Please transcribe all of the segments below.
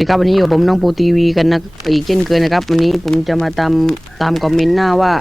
สวัสดีครับวันนี้อยู่กับผมน้องปูทีวีกันนะอีกเช่นเคยนะครับ วันนี้ผมจะมาตามตามคอมเมนต์หน้าว่า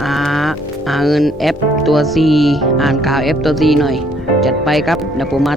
อ่าอ่าเงินแอปตัว C อ่านข่าวแอปตัว C หน่อย จัดไปครับเดี๋ยวผมมา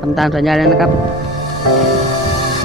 ทำตามสัญญาแล้วนะครับ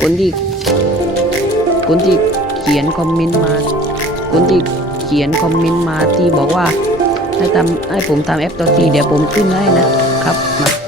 คนที่คนที่เขียนคอมเมนต์มา คนที่เขียนคอมเมนต์มาที่บอกว่าให้ทำให้ผมทำแอปตัว C เดี๋ยวผมขึ้นให้นะครับมา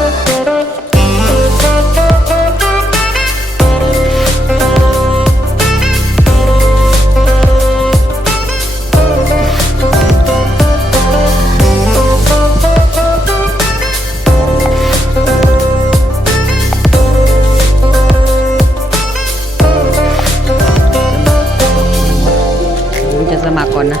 ก่อนนะ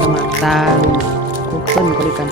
สมัครตาม Google ก็ดีกัน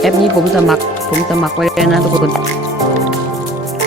แอปนี้ผมสมัคร ผมสมัครไว้แล้วนะทุกคน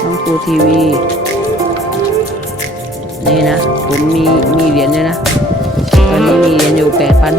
น้องปูทีวี นี่นะ ผมมี มีเหรียญด้วยนะ ตอนนี้มีเหรียญอยู่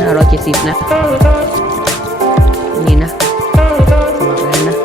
8,570 นะ นี่นะ สมัครแล้วนะ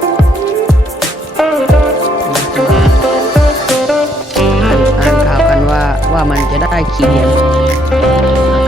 มันจะได้กี่เหรียญอ่น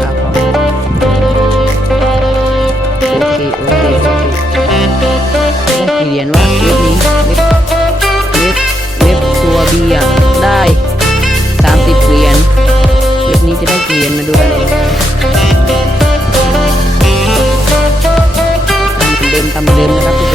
ข่าวก่อนโอเคโอเคโอเคได้กี่เหรียญวะเว็บนี้เว็บเว็บเว็บตัวบีอะได้สามสิบเหรียญเว็บนี้จะได้กี่เหรียญมาดูกันตามเหมือนเดิมตามเดิมนะครับทุกคน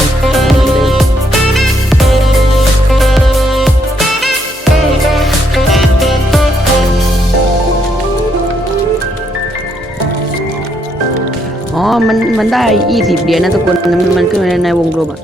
อ๋อ มัน มันได้ยี่สิบเหรียญนะทุกคน มันมันขึ้นมาในวงกลมอะ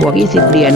บวกยี่สิบเหรียญ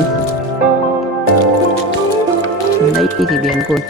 มันได้ยี่สิบเหรียญคุณ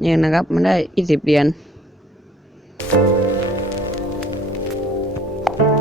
เนี่ยนะครับ มันได้ยี่สิบเหรียญ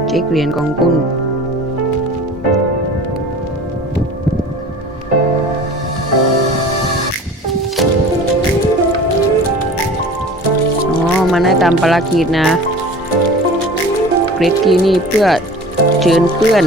เช็คเหรียญของคุณ ได้ตามภารกิจนะ เกรดกีนี่เพื่อเชิญเพื่อน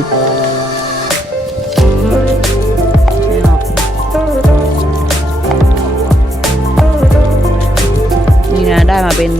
นี่นะได้มาเป็น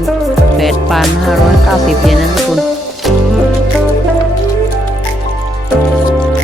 8,590เยนนะทุกคน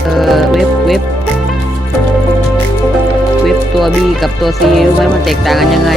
เอ่อเว็บเว็บเว็บตัว B กับตัว C รู้ไหมมันแตกต่างกันยังไง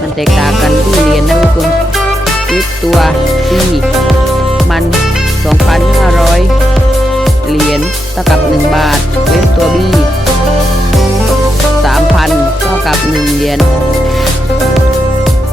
มันแตกต่างกันที่เหรียญนะทุกคนเว็บตัว C มัน 2,500 เหรียญเท่ากับ 1 บาท เว็บตัว B 3,000 เท่ากับ 1 เหรียญ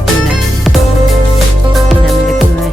นี่นะนี่นะมันจะขึ้นให้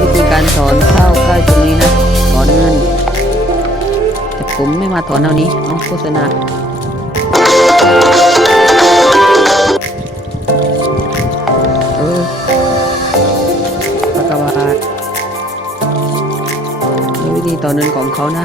วิธีการถอนเข้าใกล้ตรงนี้นะถอนเงิน แต่ผมไม่มาถอนเอานี้เอาโฆษณา นี่ต่อเงินของเขานะ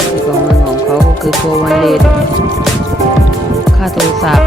ที่กอเงินของเขาก็คือโปรวันเลตค่าโทรศัพท์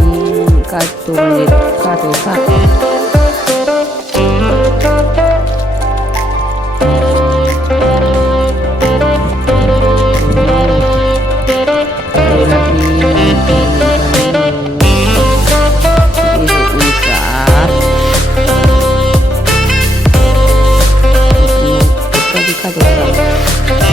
นี่ค่าตัววันเลทค่าโทรศัพท์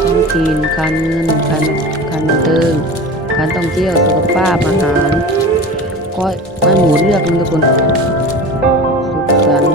ท้องถิ่นการเงินการการบันเทิงการท่องเที่ยวสุขภาพอาหารก็ไม่หมูเลือกนะทุกคน สุขสันต์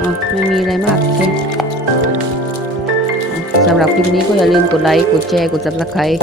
อ๋อไม่มีอะไรมากโอเคสำหรับคลิปนี้ก็อย่าลืมกดไลค์ กดแชร์ กด subscribe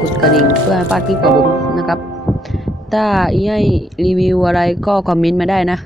กดกระดิ่งเพื่อให้พลาดคลิปของผมนะครับ ถ้าอยากรีวิวอะไรก็คอมเมนต์มาได้นะ